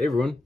Hey everyone,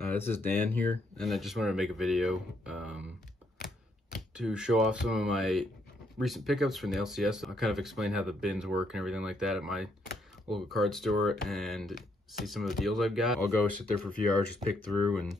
uh, this is Dan here, and I just wanted to make a video um, to show off some of my recent pickups from the LCS. I'll kind of explain how the bins work and everything like that at my local card store and see some of the deals I've got. I'll go sit there for a few hours, just pick through and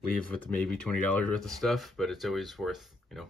leave with maybe $20 worth of stuff, but it's always worth, you know,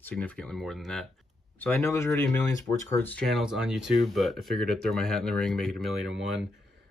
significantly more than that. So I know there's already a million sports cards channels on YouTube, but I figured I'd throw my hat in the ring, make it a million and one.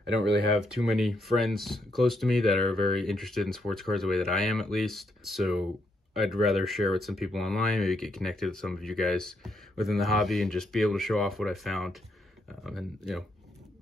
I don't really have too many friends close to me that are very interested in sports cards the way that I am at least. So I'd rather share with some people online, maybe get connected with some of you guys within the hobby and just be able to show off what I found. Um, and, you know,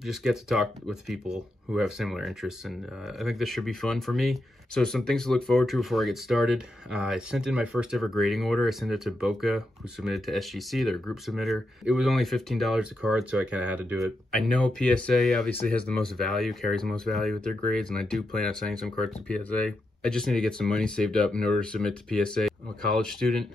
just get to talk with people who have similar interests. And uh, I think this should be fun for me. So some things to look forward to before I get started. Uh, I sent in my first ever grading order. I sent it to Boca, who submitted to SGC, their group submitter. It was only $15 a card, so I kind of had to do it. I know PSA obviously has the most value, carries the most value with their grades, and I do plan on sending some cards to PSA. I just need to get some money saved up in order to submit to PSA. I'm a college student,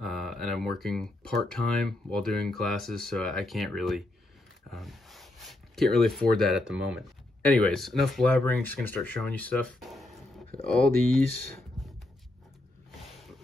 uh, and I'm working part-time while doing classes, so I can't really, um, can't really afford that at the moment. Anyways, enough blabbering, just gonna start showing you stuff all these.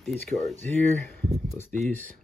These cards here plus these.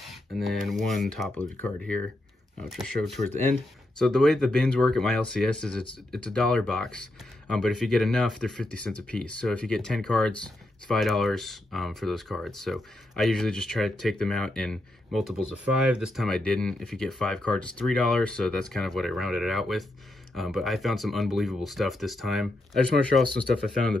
And then one top loaded card here which i'll show towards the end. So the way the bins work at my lcs is it's it's a dollar box um, but if you get enough they're 50 cents a piece. So if you get 10 cards it's five dollars um, for those cards. So i usually just try to take them out in multiples of five. This time i didn't. If you get five cards it's three dollars. So that's kind of what i rounded it out with um, but I found some unbelievable stuff this time. I just want to show off some stuff I found in the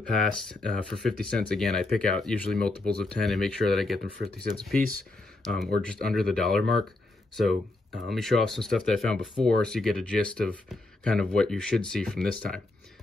past uh, for 50 cents. Again, I pick out usually multiples of 10 and make sure that I get them 50 cents a piece um, or just under the dollar mark. So uh, let me show off some stuff that I found before so you get a gist of kind of what you should see from this time.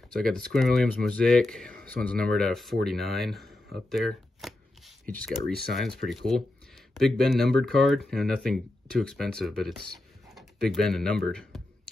So I got this Quinnen Williams Mosaic. This one's numbered out of 49 up there. He just got re-signed. It's pretty cool. Big Ben numbered card. You know, nothing too expensive, but it's Big Ben and numbered.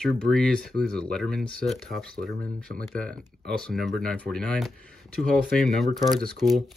Drew Brees, I believe it's a Letterman set, Topps Letterman, something like that. Also numbered 949. Two Hall of Fame number cards, that's cool.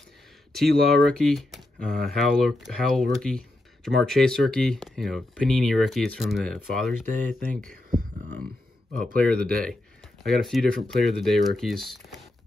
T-Law rookie, uh, Howell, Howell rookie, Ja'Marr Chase rookie, you know, Panini rookie. It's from the Father's Day, I think. Um, oh, Player of the Day. I got a few different Player of the Day rookies.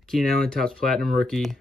Keenan Allen, Topps Platinum rookie.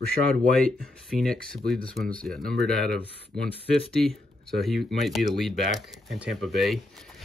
Rachaad White, Phoenix. I believe this one's yeah, numbered out of 150. So he might be the lead back in Tampa Bay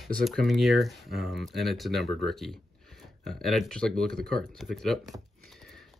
this upcoming year, um, and it's a numbered rookie. Uh, and I'd just like to look at the card, so I picked it up.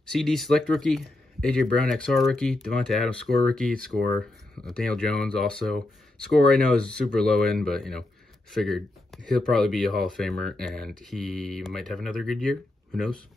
CeeDee Select rookie, AJ Brown XR rookie, Davante Adams score rookie, score uh, Daniel Jones also. Score I know is super low end, but you know, figured he'll probably be a Hall of Famer, and he might have another good year. Who knows?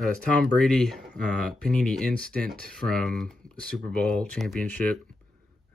Uh, it's Tom Brady, uh, Panini Instant from Super Bowl championship.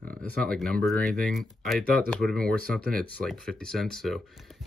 Uh, it's not like numbered or anything. I thought this would have been worth something. It's like 50 cents, so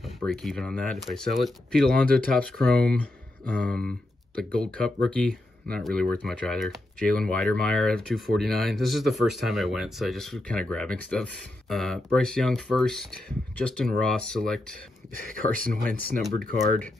I'll break even on that if I sell it. Pete Alonso, Topps Chrome, um, the Gold Cup rookie. Not really worth much either. Jalen Wydermyer out of 249. This is the first time I went, so I just was kind of grabbing stuff. Uh, Bryce Young first. Justin Ross select. Carson Wentz numbered card.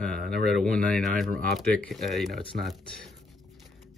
Uh, number out of 199 from Optic. Uh, you know, it's not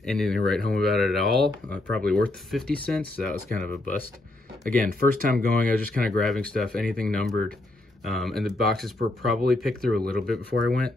anything to write home about it at all. Uh, probably worth 50 cents. So that was kind of a bust. Again, first time going, I was just kind of grabbing stuff, anything numbered. Um, and the boxes were probably picked through a little bit before I went.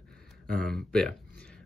Um, but yeah.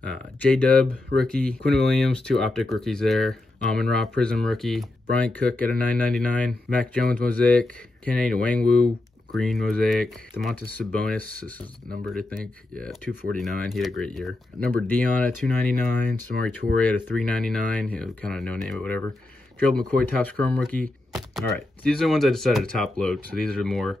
Uh, J-Dub rookie, Quinnen Williams, two optic rookies there. Amon Ra Prism rookie, Bryan Cook at a 9.99, Mac Jones Mosaic, Kene Nwangwu, green mosaic. Domantas Sabonis, this is numbered, I think. Yeah, 249. He had a great year. Number Dion at 299. Samori Toure at a 399. You know, kind of no name, but whatever. Gerald McCoy, Topps Chrome rookie. All right, these are the ones I decided to top load. So these are the more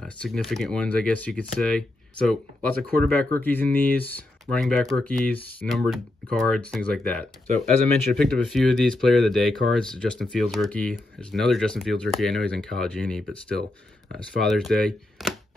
uh, significant ones, I guess you could say. So lots of quarterback rookies in these running back rookies, numbered cards, things like that. So as I mentioned, I picked up a few of these player of the day cards. Justin Fields rookie. There's another Justin Fields rookie. I know he's in college uni, but still, it's Father's Day.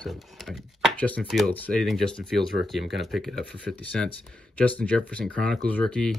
So Justin Fields, anything Justin Fields rookie, I'm going to pick it up for 50 cents. Justin Jefferson Chronicles rookie.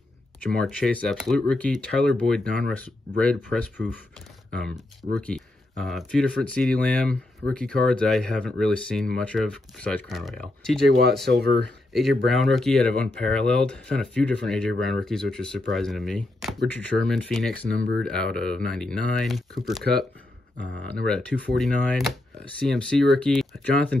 Ja'Marr Chase Absolute rookie. Tyler Boyd non-red press proof um, rookie. Uh, a few different CeeDee Lamb rookie cards I haven't really seen much of besides Crown Royale. TJ Watt Silver. AJ Brown rookie out of Unparalleled. Found a few different AJ Brown rookies, which is surprising to me. Richard Sherman Phoenix numbered out of 99. Cooper Kupp uh, numbered of 249. Uh, CMC rookie. Jonathan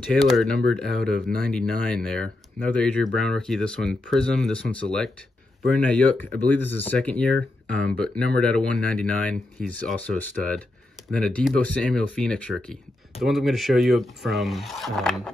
Taylor numbered out of 99 there. Another Adrian Brown rookie. This one Prism, this one Select. Brandon Aiyuk, I believe this is his second year, um, but numbered out of 199. He's also a stud. And then a Deebo Samuel Phoenix rookie. The ones I'm going to show you from um,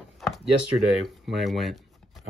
yesterday when I went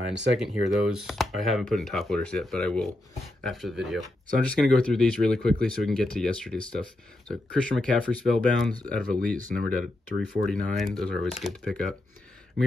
in a second here, those I haven't put in top loaders yet, but I will after the video. So I'm just going to go through these really quickly so we can get to yesterday's stuff. So Christian McCaffrey Spellbound out of Elite is numbered at 349. Those are always good to pick up.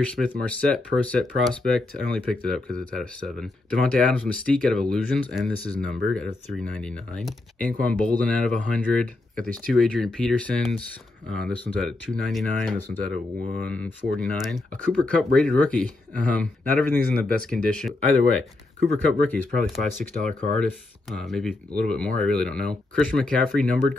Smith Marsette Pro Set Prospect. I only picked it up because it's out of 7. Davante Adams Mystique out of Illusions, and this is numbered out of 399. Anquan Boldin out of 100. Got these two Adrian Petersons. Uh, this one's out of 299. This one's out of 149. A Cooper Kupp rated rookie. Um, not everything's in the best condition. Either way, Cooper Kupp rookie is probably five, six dollar card, if uh, maybe a little bit more. I really don't know. Christian McCaffrey numbered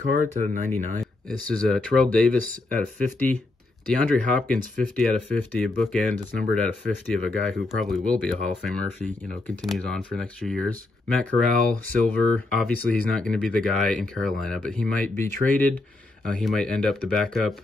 card out of 99. This is a Terrell Davis out of 50. DeAndre Hopkins, 50 out of 50, a bookend. It's numbered out of 50 of a guy who probably will be a Hall of Famer if he, you know, continues on for the next few years. Matt Corral, silver. Obviously, he's not going to be the guy in Carolina, but he might be traded. Uh, he might end up the backup.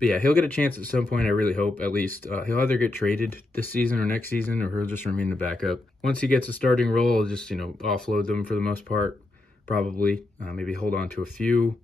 But yeah, he'll get a chance at some point, I really hope, at least. Uh, he'll either get traded this season or next season, or he'll just remain the backup. Once he gets a starting role, I'll just, you know, offload them for the most part, probably. Uh, maybe hold on to a few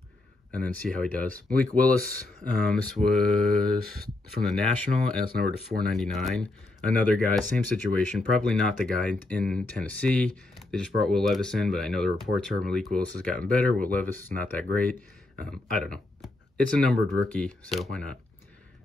and then see how he does. Malik Willis, um, this was from the National, and it's numbered to 499. Another guy, same situation, probably not the guy in Tennessee. They just brought Will Levis in, but I know the reports are Malik Willis has gotten better. Will Levis is not that great. Um, I don't know. It's a numbered rookie, so why not?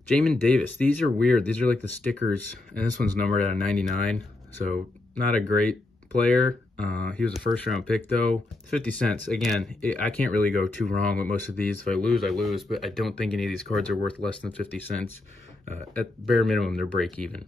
Jamin Davis. These are weird. These are like the stickers, and this one's numbered out of 99, so not a great player. Uh, he was a first round pick though. 50 cents. Again, it, I can't really go too wrong with most of these. If I lose, I lose, but I don't think any of these cards are worth less than 50 cents. Uh, at bare minimum, they're break even.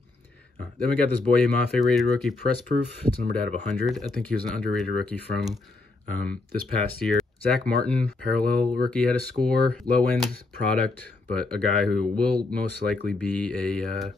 Uh, then we got this Boye Mafe rated rookie press proof. It's numbered out of 100. I think he was an underrated rookie from um, this past year. Zack Martin, parallel rookie at a score. Low end product, but a guy who will most likely be a, uh,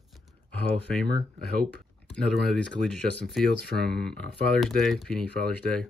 a Hall of Famer, I hope. Another one of these collegiate Justin Fields from uh, Father's Day, P&E Father's Day.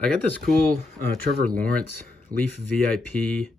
I got this cool uh, Trevor Lawrence Leaf VIP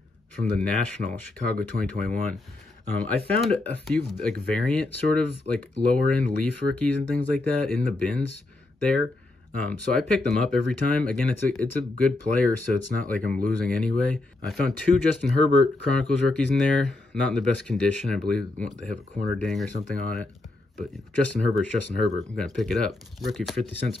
from the National Chicago 2021. Um, I found a few like variant sort of like lower end Leaf rookies and things like that in the bins there. Um, so I pick them up every time. Again, it's a it's a good player, so it's not like I'm losing anyway. I found two Justin Herbert Chronicles rookies in there, not in the best condition. I believe they have a corner ding or something on it. But Justin Herbert's Justin Herbert. I'm going to pick it up. Rookie 50 cents a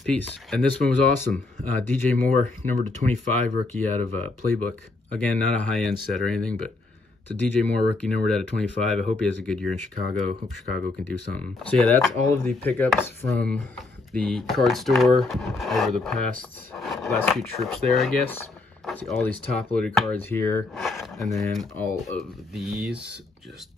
piece. And this one was awesome. Uh, DJ Moore, number to 25 rookie out of uh, Playbook. Again, not a high-end set or anything, but it's a DJ Moore rookie numbered out of 25. I hope he has a good year in Chicago. Hope Chicago can do something. So yeah, that's all of the pickups from the card store over the past last few trips there, I guess. See all these top-loaded cards here, and then all of these just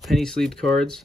penny sleeved cards.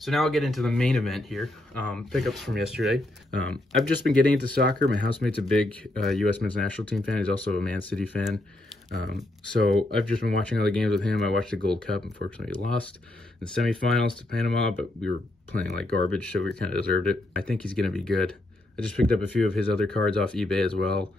So now I'll get into the main event here, um, pickups from yesterday. Um, I've just been getting into soccer. My housemate's a big uh, U.S. men's national team fan. He's also a Man City fan. Um, so I've just been watching all the games with him. I watched the Gold Cup. Unfortunately, we lost in the semifinals to Panama, but we were playing like garbage, so we kind of deserved it. I think he's going to be good. I just picked up a few of his other cards off eBay as well,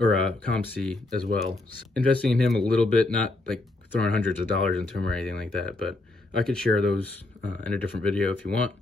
or uh, COMC as well. So investing in him a little bit, not like throwing hundreds of dollars into him or anything like that, but I could share those uh, in a different video if you want.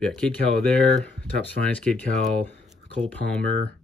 Yeah, Cade Cowell there, Topps Finest Cade Cowell, Cole Palmer,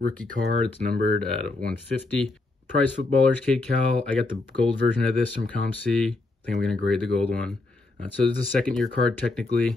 rookie card. It's numbered out of 150. Prize Footballers, Cade Cowell. I got the gold version of this from COMC. I think I'm going to grade the gold one. Uh, so it's a second year card technically.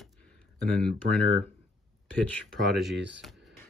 And then Brenner Pitch Prodigies.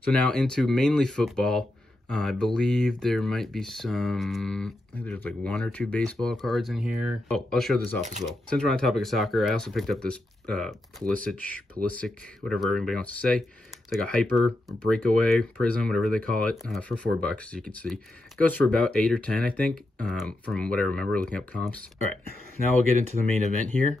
So now into mainly football. Uh, I believe there might be some, I think there's like one or two baseball cards in here. Oh, I'll show this off as well. Since we're on the topic of soccer, I also picked up this uh, Pulisic, Pulisic, whatever anybody wants to say. It's like a hyper breakaway prism, whatever they call it, uh, for four bucks, as you can see. It goes for about eight or 10, I think, um, from what I remember looking up comps. All right, now we'll get into the main event here.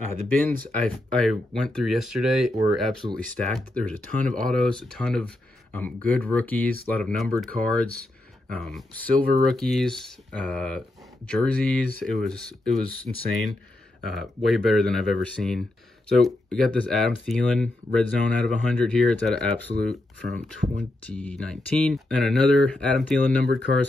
Uh, the bins I I went through yesterday were absolutely stacked. There was a ton of autos, a ton of um, good rookies, a lot of numbered cards, um, silver rookies, uh, jerseys. It was it was insane. Uh, way better than I've ever seen. So we got this Adam Thielen red zone out of 100 here. It's out of absolute from 2019. And another Adam Thielen numbered card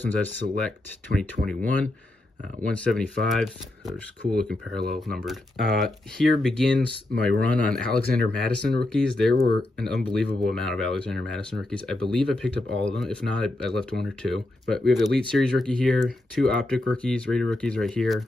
since I select 2021. Uh, 175. So just cool looking parallel numbered. Uh, here begins my run on Alexander Mattison rookies. There were an unbelievable amount of Alexander Mattison rookies. I believe I picked up all of them. If not, I, left one or two. But we have the Elite Series rookie here, two Optic rookies, rated rookies right here.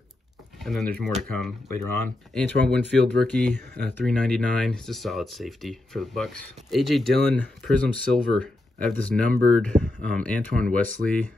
And then there's more to come later on. Antoine Winfield rookie, uh, 399. It's a solid safety for the Bucs. AJ Dillon Prism Silver. I have this numbered um, Antoine Wesley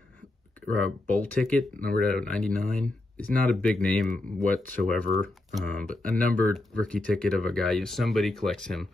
uh, bowl ticket, numbered out of 99. It's not a big name whatsoever, um, but a numbered rookie ticket of a guy. You know, somebody collects him.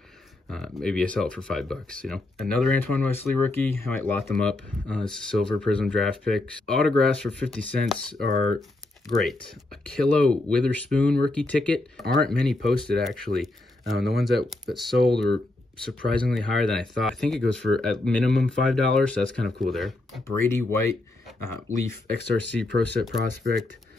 Uh, maybe I sell it for five bucks, you know. Another Antoine Wesley rookie, I might lot them up. Uh, silver Prism draft picks. Autographs for 50 cents are great. Ahkello Witherspoon rookie ticket. Aren't many posted, actually. Um, the ones that, that sold are surprisingly higher than I thought. I think it goes for at minimum $5, so that's kind of cool there. Brady White uh, Leaf XRC Pro Set Prospect,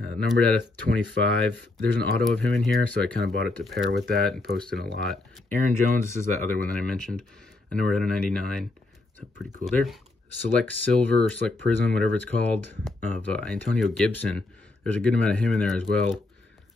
uh, numbered at a 25. There's an auto of him in here, so I kind of bought it to pair with that and posted a lot. Aaron Jones, this is that other one that I mentioned. I know we're at a 99. So pretty cool there. Select Silver, Select Prism, whatever it's called, of uh, Antonio Gibson. There's a good amount of him in there as well.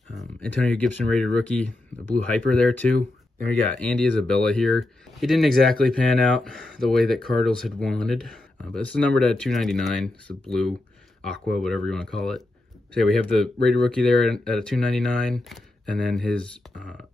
Um, Antonio Gibson rated rookie, the blue hyper there too. And we got Andy Isabella here. He didn't exactly pan out the way that Cardinals had wanted. Uh, but this is numbered at 299. It's a blue, aqua, whatever you want to call it. So yeah, we have the rated rookie there at, a 299, and then his uh,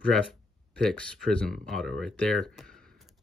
draft picks prism auto right there.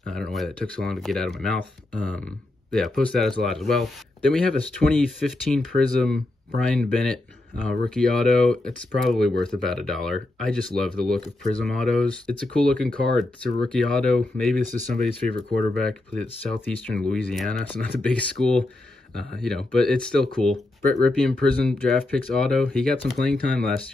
I don't know why that took so long to get out of my mouth. Um, yeah, post that as a lot as well. Then we have this 2015 Prism Bryan Bennett uh, rookie auto, it's probably worth about a dollar. I just love the look of Prism autos. It's a cool looking card. It's a rookie auto. Maybe this is somebody's favorite quarterback. At Southeastern Louisiana. It's not the biggest school, uh, you know, but it's still cool. Brett Rypien Prism draft picks auto. He got some playing time last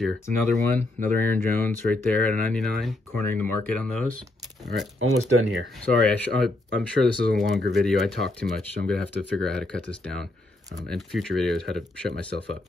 year. It's another one. Another Aaron Jones right there at a 99. Cornering the market on those. All right, almost done here. Sorry, I am sure this is a longer video. I talk too much, so I'm going to have to figure out how to cut this down. Um, and future videos, how to shut myself up.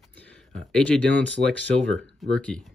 Uh, AJ Dillon Select Silver, rookie.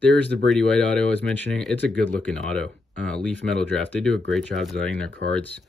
There's the Brady White auto I was mentioning. It's a good looking auto. Uh, Leaf Metal Draft. They do a great job designing their cards.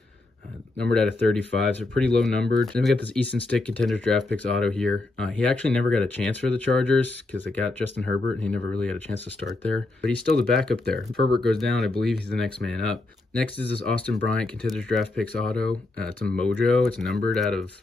Uh, numbered out of 35, so pretty low numbered. Then we got this Easton Stick Contenders Draft Picks auto here. Uh, he actually never got a chance for the Chargers because they got Justin Herbert and he never really had a chance to start there. But he's still the backup there. If Herbert goes down, I believe he's the next man up. Next is this Austin Bryant Contenders Draft Picks auto. Uh, it's a Mojo. It's numbered out of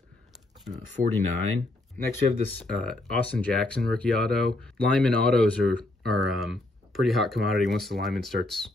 uh, 49. Next, we have this uh, Austin Jackson rookie auto. Lineman autos are, are um, pretty hot commodity once the lineman starts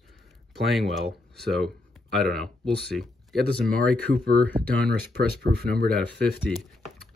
playing well. So, I don't know. We'll see. Got this Amari Cooper Donruss Press Proof numbered out of 50.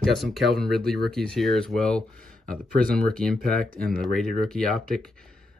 Got some Calvin Ridley rookies here as well. Uh, the Prism Rookie Impact and the Rated Rookie Optic.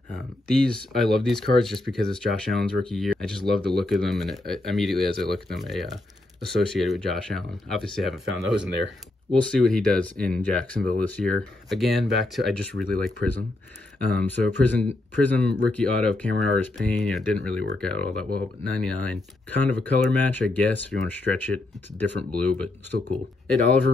Um, these, I love these cards just because it's Josh Allen's rookie year. I just love the look of them, and it, it, immediately as I look at them, I uh, associated with Josh Allen. Obviously, I haven't found those in there we'll see what he does in Jacksonville this year. Again, back to I just really like Prism. Um, so Prism Prism rookie auto of Cameron Artis Payne, you know, didn't really work out all that well, but 99. Kind of a color match, I guess, if you want to stretch it. It's a different blue, but still cool. Ed Oliver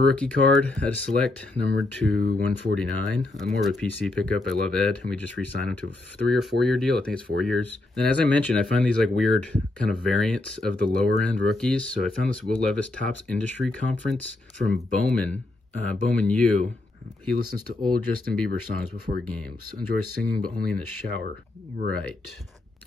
rookie card at a select, numbered to 149. I'm more of a PC pickup. I love Ed, and we just re-signed him to a three or four year deal. I think it's four years. And as I mentioned, I find these like weird kind of variants of the lower end rookies. So I found this Will Levis Topps Industry Conference from Bowman, uh, Bowman U. He listens to old Justin Bieber songs before games. Enjoys singing, but only in the shower. Right.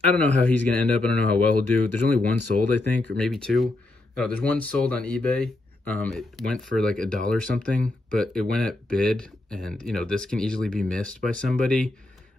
I don't know how he's going to end up. I don't know how well he'll do. There's only one sold, I think, or maybe two. Oh, there's one sold on eBay. Um, it went for like a dollar something, but it went at bid. And, you know, this can easily be missed by somebody.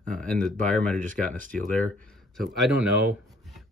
Uh, and the buyer might have just gotten a steal there. So I don't know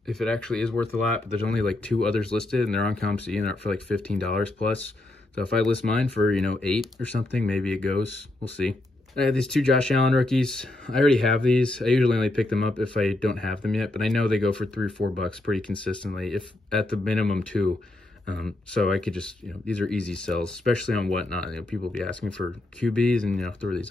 if it actually is worth a lot, but there's only like two others listed and they're on COMC and they're up for like $15 plus. So if I list mine for, you know, eight or something, maybe it goes. We'll see. I have these two Josh Allen rookies. I already have these. I usually only pick them up if I don't have them yet, but I know they go for three or four bucks pretty consistently, if at the minimum two. Um, so I could just, you know, these are easy sells, especially on whatnot. You know, people will be asking for QBs and, you know, throw these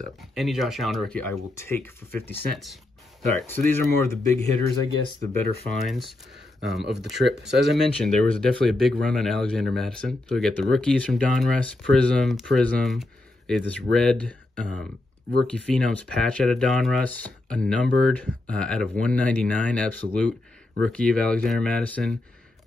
up. Any Josh Allen rookie I will take for 50 cents. All right, so these are more of the big hitters, I guess, the better finds um, of the trip. So as I mentioned, there was definitely a big run on Alexander Mattison. So we get the rookies from Donruss, Prism, Prism. We have this red um, rookie phenoms patch out of Donruss, a numbered uh, out of 199 absolute rookie of Alexander Mattison.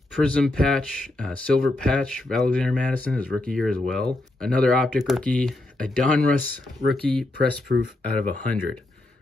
Prism patch, uh, silver patch of Alexander Mattison his rookie year as well. Another Optic rookie, a Donruss rookie press proof out of 100.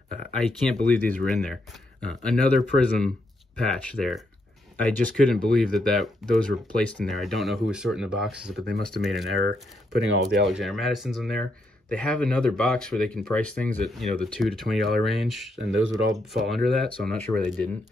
Uh, I can't believe these were in there. Uh, another Prism patch there. I just couldn't believe that, that those were placed in there. I don't know who was sorting the boxes, but they must have made an error putting all of the Alexander Mattisons in there. They have another box where they can price things at, you know, the 2 to $20 range, and those would all fall under that, so I'm not sure why they didn't.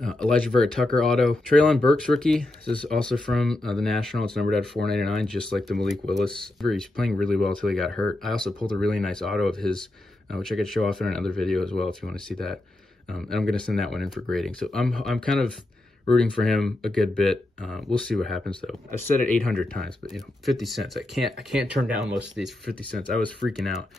Uh, Alijah Vera Tucker auto. Treylon Burks rookie. This is also from uh, the National. It's numbered at 499, just like the Malik Willis. He's playing really well until he got hurt. I also pulled a really nice auto of his, uh, which I could show off in another video as well if you want to see that. Um, and I'm going to send that one in for grading. So I'm, I'm kind of rooting for him a good bit. Uh, we'll see what happens though. I've said it 800 times, but you know, 50 cents. I can't, I can't turn down most of these for 50 cents. I was freaking out.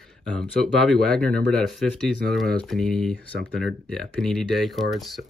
Um, so Bobby Wagner numbered out of 50 is another one of those Panini something or yeah, Panini Day cards. So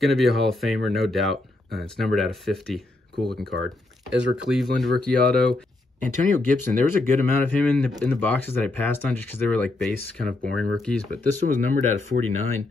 to be a Hall of Famer, no doubt. Uh, it's numbered out of 50. Cool looking card. Ezra Cleveland rookie auto. Antonio Gibson, there was a good amount of him in the in the boxes that I passed on just because they were like base kind of boring rookies. But this one was numbered out of 49.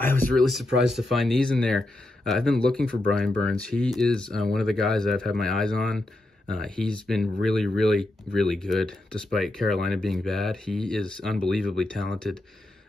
I was really surprised to find these in there. Uh, I've been looking for Brian Burns. He is uh, one of the guys that I've had my eyes on. Uh, he's been really, really, really good despite Carolina being bad. He is unbelievably talented.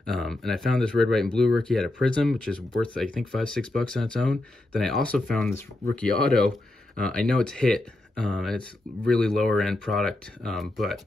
Um, and I found this red, white, and blue rookie at a Prism, which is worth, I think, five, six bucks on its own. Then I also found this rookie auto. Uh, I know it's hit, um, and it's really lower end product, um, but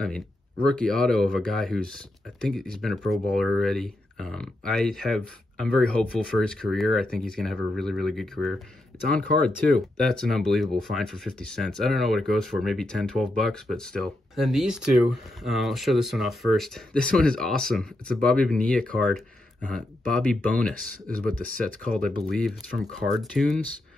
I mean, rookie auto of a guy who's, I think he's been a pro bowler already. Um, I have, I'm very hopeful for his career. I think he's going to have a really, really good career. It's on card too. That's an unbelievable find for 50 cents. I don't know what it goes for, maybe 10, 12 bucks, but still. Then these two, uh, I'll show this one off first. This one is awesome. It's a Bobby Bonilla card. Uh, Bobby Bonus is what the set's called, I believe. It's from Cardtoons.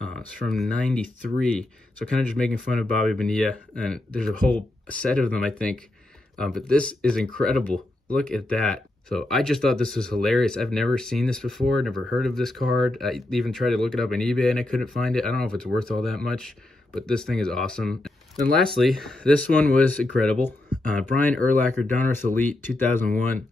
Uh, it's from 93. So kind of just making fun of Bobby Bonilla. And there's a whole set of them, I think. Uh, but this is incredible. Look at that. So I just thought this was hilarious. I've never seen this before, never heard of this card. I even tried to look it up on eBay and I couldn't find it. I don't know if it's worth all that much, but this thing is awesome. And lastly, this one was incredible. Uh, Brian Urlacher Donruss Elite 2001,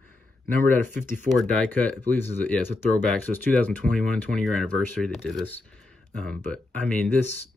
numbered out of 54 die cut. I believe this is a, yeah, it's a throwback. So it's 2021, 20 year anniversary they did this. Um, but I mean, this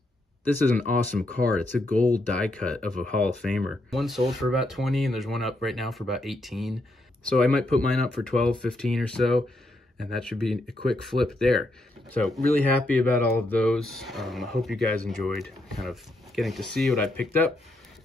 this is an awesome card. It's a gold die cut of a Hall of Famer. One sold for about 20 and there's one up right now for about 18. So I might put mine up for 12, 15 or so, and that should be a quick flip there. So really happy about all of those. Um, I hope you guys enjoyed kind of getting to see what I picked up.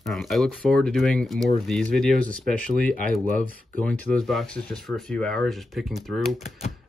Um, I look forward to doing more of these videos, especially. I love going to those boxes just for a few hours, just picking through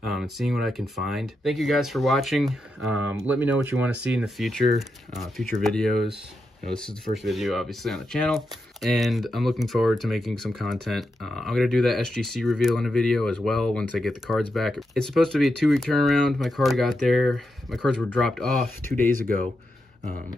um, and seeing what I can find. Thank you guys for watching. Um, let me know what you want to see in the future, uh, future videos. You know, this is the first video, obviously, on the channel and I'm looking forward to making some content. Uh, I'm going to do that SGC reveal in a video as well once I get the cards back. It's supposed to be a two-week turnaround. My card got there. My cards were dropped off two days ago. Um,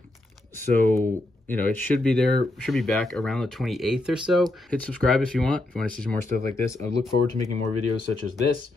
so, you know, it should be there, should be back around the 28th or so. Hit subscribe if you want, if you want to see some more stuff like this. I look forward to making more videos such as this.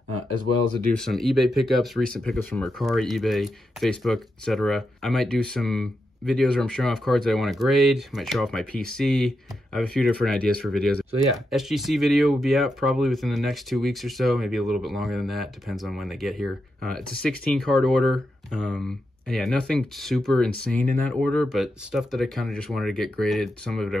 Uh, as well as to do some eBay pickups, recent pickups from Mercari, eBay, Facebook, etc. I might do some videos where I'm showing off cards that I want to grade. Might show off my PC. I have a few different ideas for videos. So yeah, SGC video will be out probably within the next two weeks or so, maybe a little bit longer than that. Depends on when they get here. Uh, it's a 16 card order. Um, and yeah, nothing super insane in that order, but stuff that I kind of just wanted to get graded. Some of it I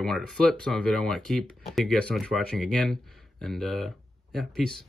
wanted to flip, some of it I want to keep. Thank you guys so much for watching again. And uh, yeah, peace.